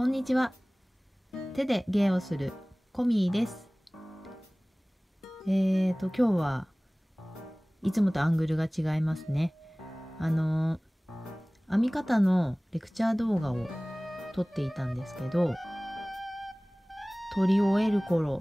こんにちは。手で芸をするコミーです。えーと、今日はいつもとアングルが違いますね。あのー、編み方のレクチャー動画を撮っていたんですけど、撮り終える頃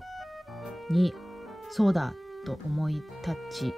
に、そうだと思い立ち、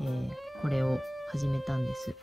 えー、これを始めたんです。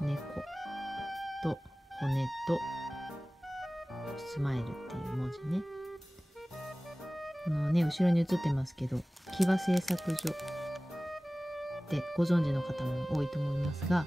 猫と骨とスマイルっていう文字ね。このね後ろに映ってますけど木場製作所でご存知の方も多いと思いますが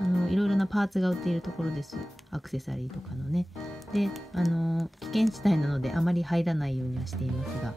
あのいろいろなパーツが売っているところです。アクセサリーとかのね。であの危険地帯なのであまり入らないようにはしていますが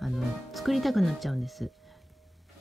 あの作りたくなっちゃうんです。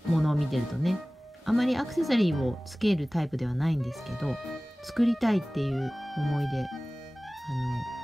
ものを見てるとね。あまりアクセサリーをつけるタイプではないんですけど作りたいっていう思いであの、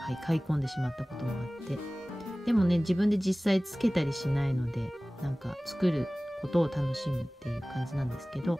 はい、買い込んでしまったこともあって。でもね自分で実際つけたりしないのでなんか作ることを楽しむっていう感じなんですけど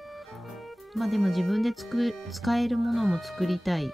まあでも自分でつく使えるものも作りたい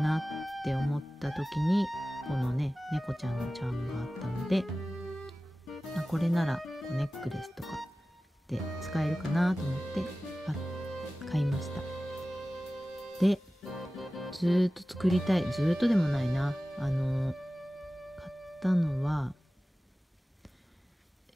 なって思った時にこのね猫ちゃんのチャームがあったので、まあ、これならこうネックレスとかで使えるかなと思って買いました。でずっと作りたい。ずっとでもないな。あの買ったのは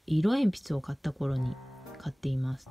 色鉛筆を買った頃に買っています。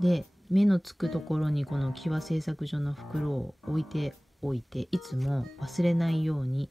で目のつくところにこの木和製作所の袋を置いておいていつも忘れないように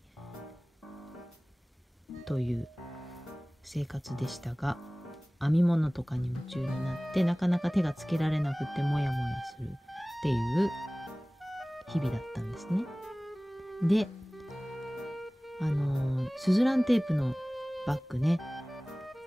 という生活でしたが編み物とかに夢中になってなかなか手がつけられなくてモヤモヤするっていう日々だったんですね。であのー、スズランテープのバッグね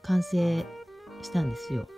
完成したんですよ。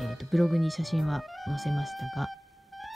えーと、ブログに写真は載せましたが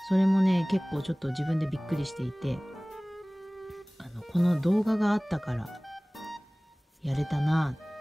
それもね結構ちょっと自分でびっくりしていてあのこの動画があったからやれたなって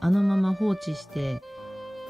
あのまま放置して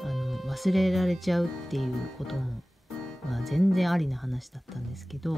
あの忘れられちゃうっていうことも、まあ、全然ありな話だったんですけど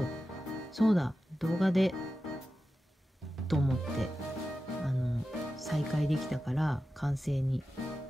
そうだ動画でと思ってあの再開できたから完成に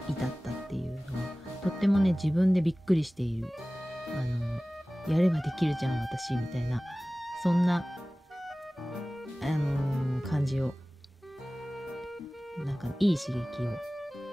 至ったっていうのはとってもね自分でびっくりしている。あのやればできるじゃん私みたいなそんな、あのー、感じをなんかいい刺激を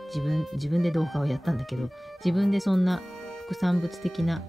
自分自分で動画をやったんだけど自分でそんな副産物的な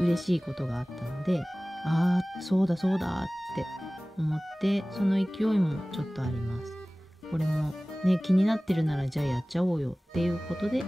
嬉しいことがあったのでああそうだそうだって思ってその勢いもちょっとあります。これもね気になってるならじゃあやっちゃおうよっていうことで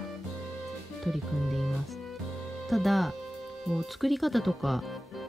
取り組んでいます。ただこう作り方とか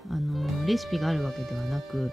あのレシピがあるわけではなく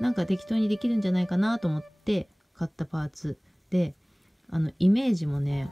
なんか適当にできるんじゃないかなと思って買ったパーツであのイメージもね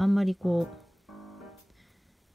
あんまりこ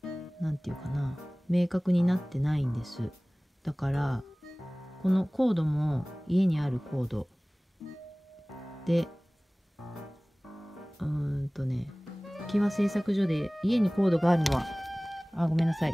う何て言うかな明確になってないんです。だからこのコードも家にあるコード。でうーんとね木和製作所で家にコードがあるのはあごめんなさい。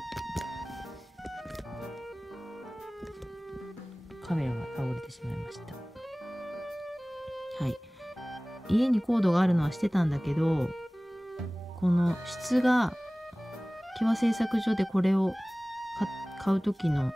カメラが倒れてしまいました。はい。家にコードがあるのはしてたんだけどこの質が木和製作所でこれを買う時の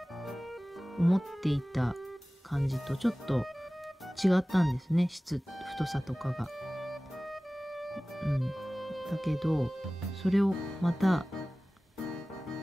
思っていた感じとちょっと違ったんですね質太さとかが。うん、だけどそれをまた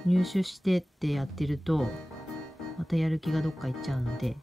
入手してってやってるとまたやる気がどっか行っちゃうので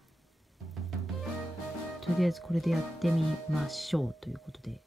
とりあえずこれでやってみましょうということでや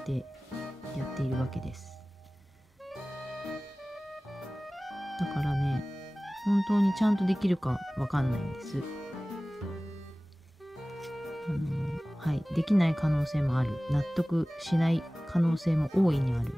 ってやっているわけです。だからね本当にちゃんとできるかわかんないんです。あのはいできない可能性もある。納得しない可能性も大いにある。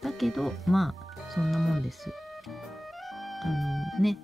だけどまあそんなもんです。あのね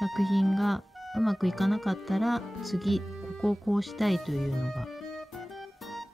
試作品がうまくいかなかったら次ここをこうしたいというのが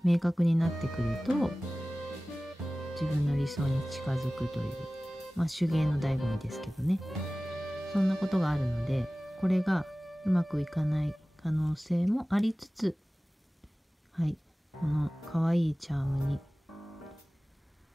明確になってくると自分の理想に近づくという、まあ、手芸の醍醐味ですけどね。そんなことがあるのでこれがうまくいかない可能性もありつつはいこの可愛いチャームに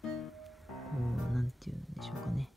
こう何て言うんでしょうかね。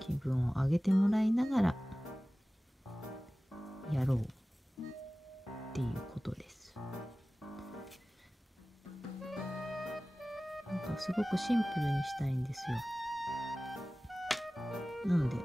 気分を上げてもらいながらやろうっていうことです。すごくシンプルにしたいんですよ。なので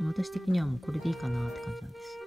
私的にはもうこれでいいかなって感じなんです。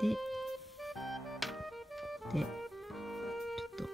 ででちょっ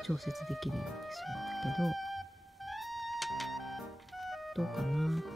と調節できるようにするんだけどどうかな。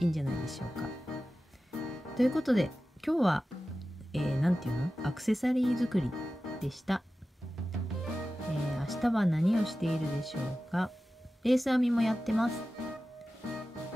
いいんじゃないでしょうか。ということで今日は何、えー、て言うの？アクセサリー作りでした。えー、明日は何をしているでしょうか？レース編みもやってます。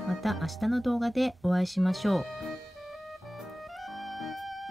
また明日の動画でお会いしましょう。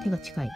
手が近い。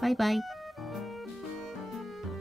バイバイ。